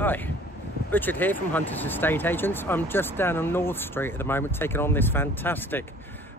Hi, Richard here from Hunters Estate Agents. I'm just down on North Street at the moment taking on this fantastic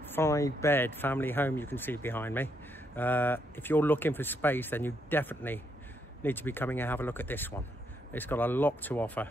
five bed family home you can see behind me. Uh, if you're looking for space then you definitely need to be coming and have a look at this one. It's got a lot to offer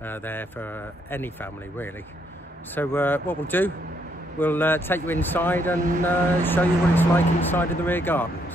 uh, there for any family really. So uh, what we'll do, we'll uh, take you inside and uh, show you what it's like inside of the rear gardens.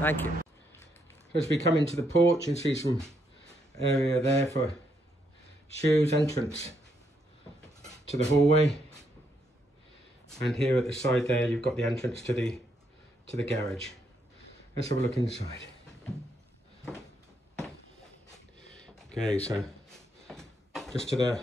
Thank you. So as we come into the porch and see some area there for shoes entrance to the hallway. And here at the side there you've got the entrance to the to the garage. Let's have a look inside. Okay so just to the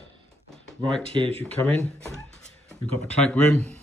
right here as you come in we've got the cloak room.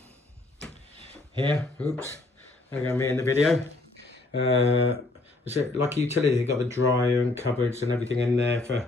Here oops there go me in the video. Uh, is it like a utility? You've got the dryer and cupboards and everything in there for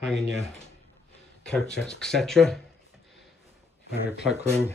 hanging your coats, etc. Uh, cloakroom.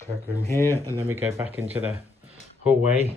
Cloakroom here, and then we go back into the hallway.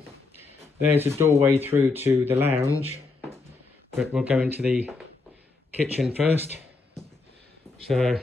There's a doorway through to the lounge, but we'll go into the kitchen first. So,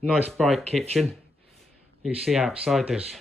nice bright kitchen you see outside there's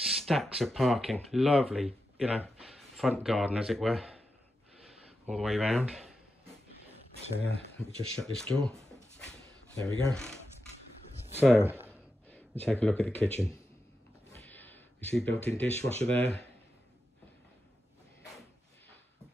stacks of parking. Lovely you know front garden as it were all the way around so uh, let me just shut this door. There we go. So let's take a look at the kitchen. You see built-in dishwasher there.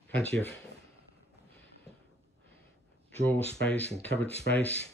Plenty of drawer space and cupboard space.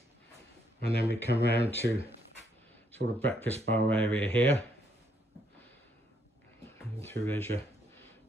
And then we come round to sort of breakfast bar area here. Through there's your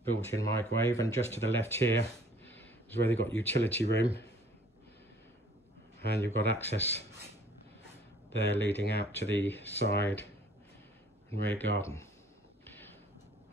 built-in microwave and just to the left here is where they've got utility room and you've got access there leading out to the side and rear garden.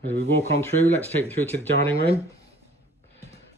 As we walk on through, let's take you through to the dining room.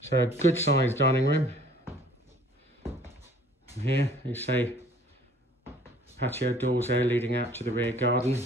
So a good sized dining room. Here you see patio doors there leading out to the rear garden.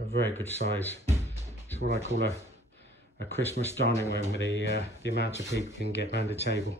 A very good size. It's what I call a, a Christmas dining room with the, uh, the amount of people can get around the table.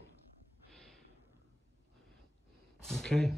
Okay.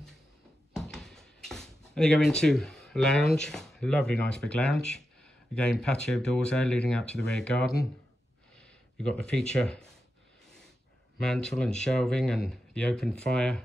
And you go into lounge, lovely nice big lounge. Again, patio doors there leading out to the rear garden. You've got the feature mantle and shelving and the open fire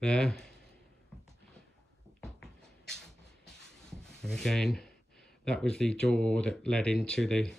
there. And again, that was the door that led into the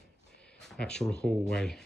actual hallway.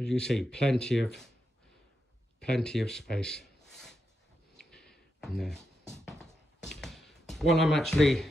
As you see, plenty of plenty of space in there. While I'm actually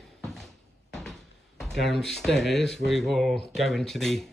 downstairs, we will go into the,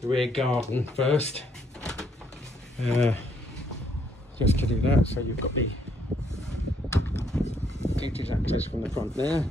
the rear garden first. Uh, just to do that, so you've got the gated access from the front there.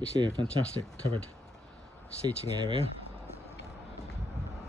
You see a fantastic covered seating area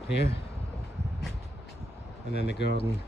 here. And then the garden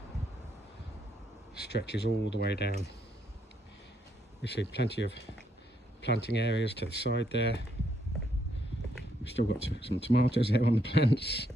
stretches all the way down. You see plenty of planting areas to the side there. We've still got some tomatoes there on the plants.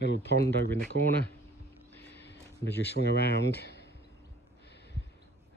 Little pond over in the corner. And as you swing around,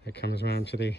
it comes around to the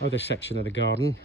other section of the garden.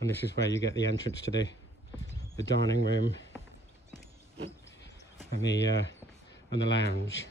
And this is where you get the entrance to the the dining room and the uh, and the lounge.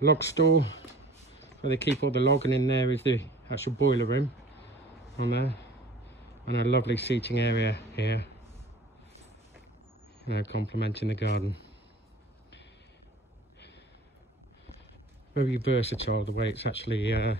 Log store where they keep all the logging in there is the actual boiler room on there. And a lovely seating area here. You know, complementing the garden. Very versatile the way it's actually uh,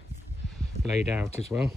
laid out as well.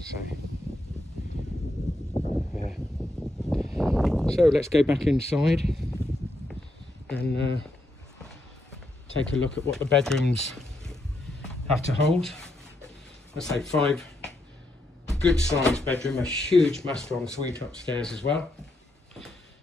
So, yeah. So let's go back inside and uh, take a look at what the bedrooms have to hold. Let's say five good sized bedroom, a huge master ensuite upstairs as well.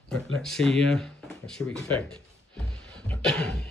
But let's see, uh, let's see what you think.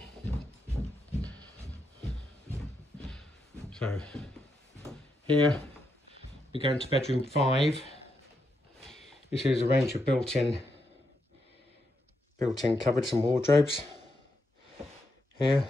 so here we go into bedroom five. This is a range of built-in built-in cupboards and wardrobes here.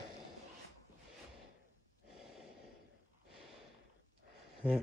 Yeah.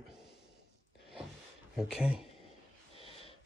Okay.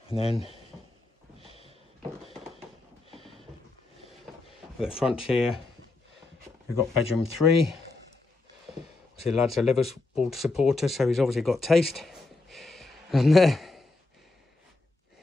And then at the front here, we've got bedroom three. See, lad's a Liverpool supporter, so he's obviously got taste. And there,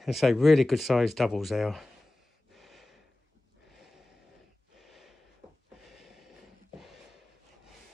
I say, really good sized doubles they are.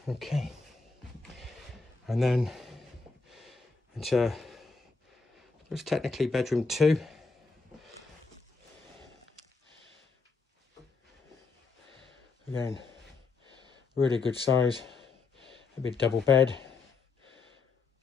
Okay. And then into uh, it's technically bedroom two. Again, really good size. A big double bed.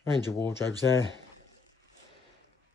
Range of wardrobes there.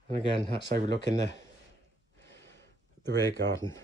And again, that's overlooking the, the rear garden.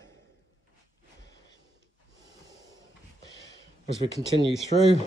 As we continue through,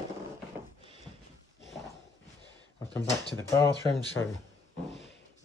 I'll come back to the bathroom, so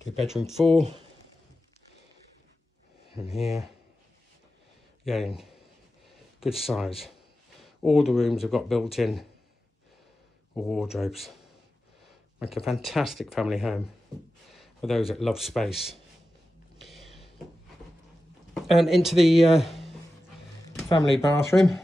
to bedroom four. And here, again, good size. All the rooms have got built-in wardrobes. Make a fantastic family home for those that love space. And into the uh, family bathroom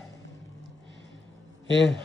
here.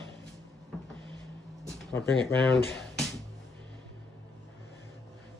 I'll bring it round.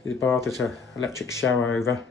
The bath is an electric shower over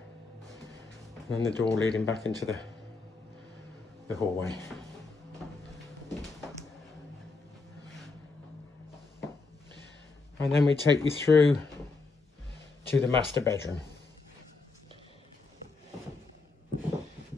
and then the door leading back into the, the hallway. And then we take you through to the master bedroom.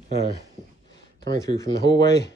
So, coming through from the hallway,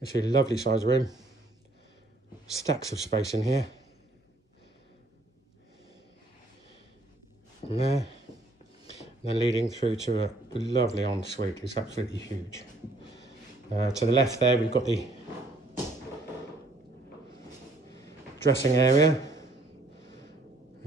it's a lovely size room. Stacks of space in here. There, and then leading through to a lovely ensuite. It's absolutely huge. Uh, to the left there, we've got the dressing area.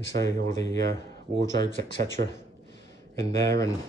Say all the uh, wardrobes, etc. in there and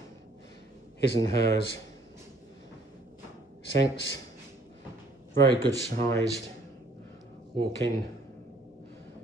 his and hers sinks. Very good sized walk-in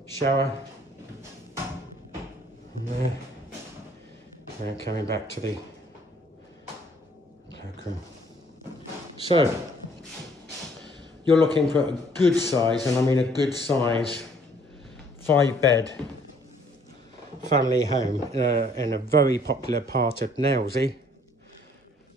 shower. And there. And coming back to the cloakroom. So, you're looking for a good size, and I mean a good size five bed family home uh, in a very popular part of Nailsea,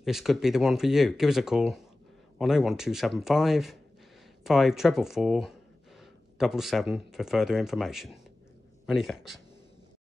this could be the one for you. Give us a call on 01275 5 treble 4 double seven for further information. Many thanks.